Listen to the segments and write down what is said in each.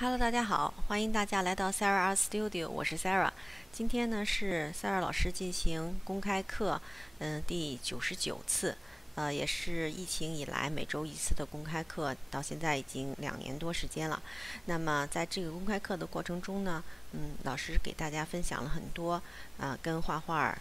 Hello，大家好，欢迎大家来到 Sarah Art Studio，我是 Sarah。今天呢是 Sarah 老师进行公开课，嗯，第九十九次，呃，也是疫情以来每周一次的公开课，到现在已经两年多时间了。那么在这个公开课的过程中呢，嗯，老师给大家分享了很多啊，跟画画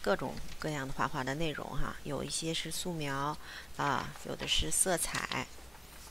各种各样的画画的内容哈，有一些是素描啊，有的是色彩，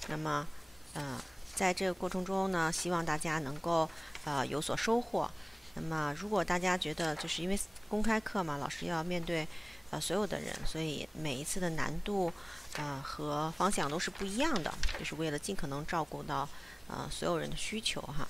那么，嗯。在这个过程中呢，希望大家能够呃有所收获。那么，如果大家觉得就是因为公开课嘛，老师要面对呃所有的人，所以每一次的难度呃和方向都是不一样的，就是为了尽可能照顾到呃所有人的需求哈。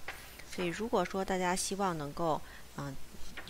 所以，如果说大家希望能够嗯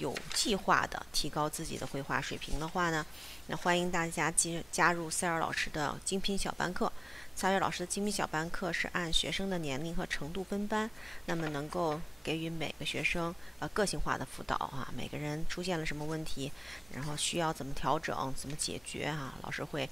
有计划的提高自己的绘画水平的话呢，那欢迎大家进加入塞尔老师的精品小班课。夏月老师的精品小班课是按学生的年龄和程度分班，那么能够给予每个学生呃个性化的辅导啊。每个人出现了什么问题，然后需要怎么调整、怎么解决啊？老师会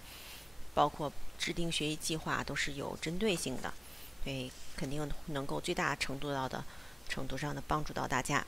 包括制定学习计划，都是有针对性的，所以肯定能够最大程度到的程度上的帮助到大家。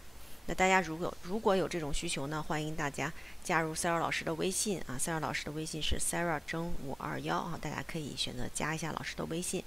那大家如果如果有这种需求呢，欢迎大家加入 Sarah 老师的微信啊，Sarah 老师的微信是 Sarah 征五二幺啊，大家可以选择加一下老师的微信。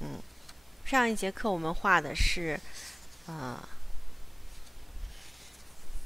嗯，上一节课我们画的是，呃，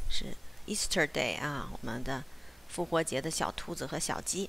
是 Easter Day 啊，我们的复活节的小兔子和小鸡。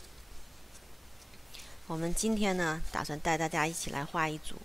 我们今天呢，打算带大家一起来画一组，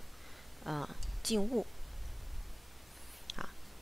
呃，静物。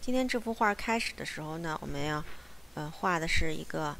今天这幅画开始的时候呢，我们要，呃，画的是一个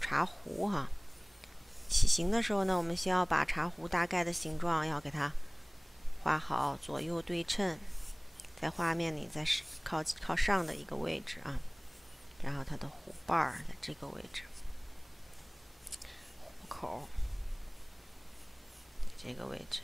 茶壶哈。起形的时候呢，我们先要把茶壶大概的形状要给它画好，左右对称，在画面里在靠靠上的一个位置啊。然后它的壶把儿在这个位置，壶口这个位置，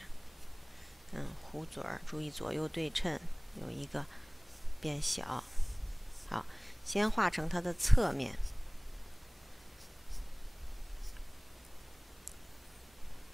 嗯，壶嘴儿注意左右对称，有一个。变小，好，先画成它的侧面。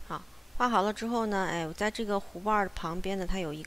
好，画好了之后呢，哎，我在这个壶瓣旁边呢，它有一，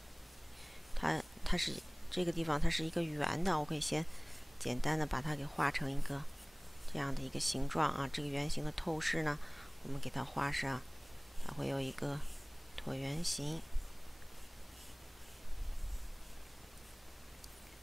它它是这个地方，它是一个圆的，我可以先简单的把它给画成一个这样的一个形状啊。这个圆形的透视呢，我们给它画上，它会有一个椭圆形。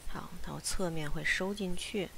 好，到侧面会收进去，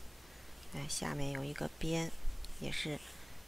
哎，下面有一个边，也是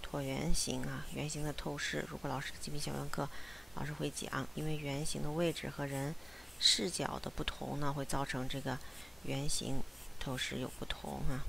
椭圆形啊，圆形的透视。如果老师的精品小班课，老师会讲，因为圆形的位置和人视角的不同呢，会造成这个圆形透视有不同哈。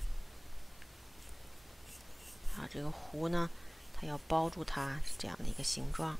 好，这个壶呢，它要包住它这样的一个形状。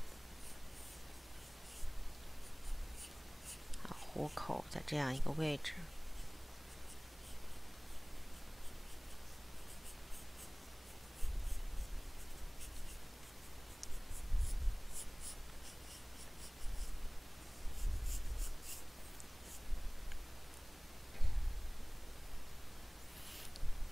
好，壶口在这样一个位置。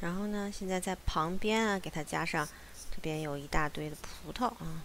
然后呢，现在在旁边啊，给它加上，这边有一大堆的葡萄啊，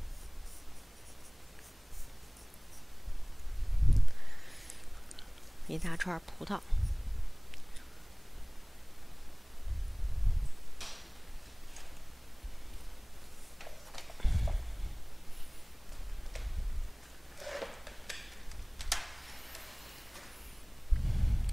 一大串葡萄。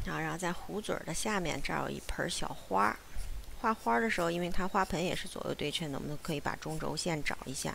然后，然后在壶嘴的下面，这儿有一盆小花。画花的时候，因为它花盆也是左右对称的，我们可以把中轴线找一下。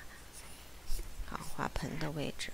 好，花盆的位置。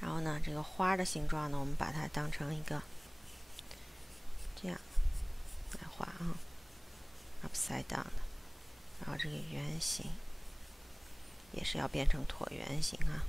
然后呢，这个花的形状呢，我们把它当成一个这样来画啊，upside down 的。然后这个圆形也是要变成椭圆形啊。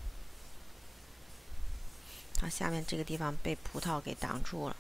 好，下面这个地方被葡萄给挡住了。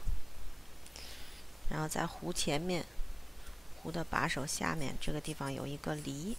然后在壶前面，壶的把手下面这个地方有一个梨，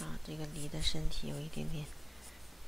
啊，这个梨的身体有一点点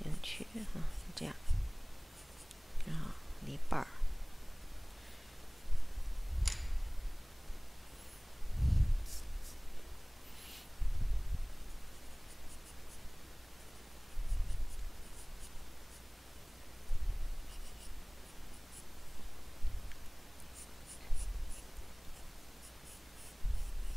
扭曲啊，这样，然后梨瓣儿，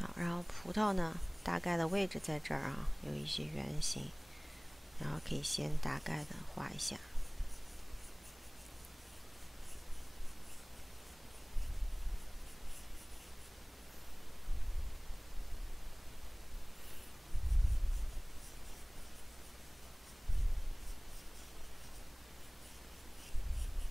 好，然后葡萄呢，大概的位置在这儿啊，有一些圆形，然后可以先大概的画一下。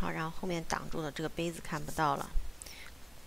好，然后面挡住的这个杯子看不到了。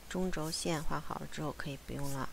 中轴线画好了之后，可以不用了。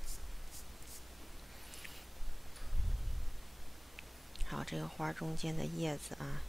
好，这个花中间的叶子啊，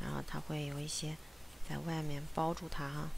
然后它会有一些在外面包住它哈。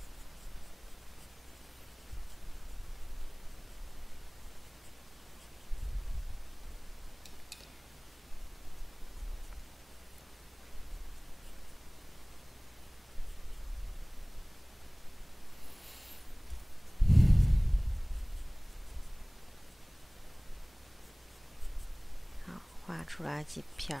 出来几片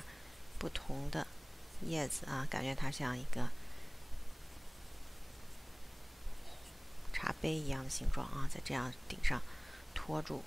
不同的叶子啊，感觉它像一个茶杯一样的形状啊，在这样顶上托住。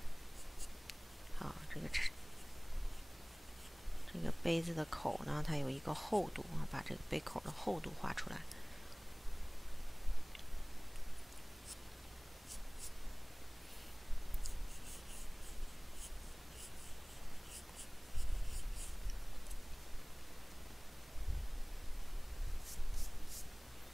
好，这个这个杯子的口呢，它有一个厚度啊，把这个杯口的厚度画出来。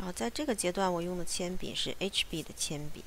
然后在这个阶段，我用的铅笔是 HB 的铅笔。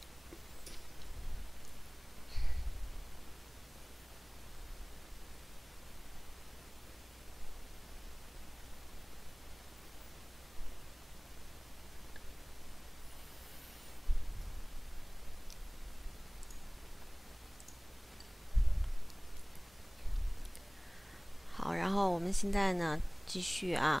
好，然后我们现在呢，继续啊，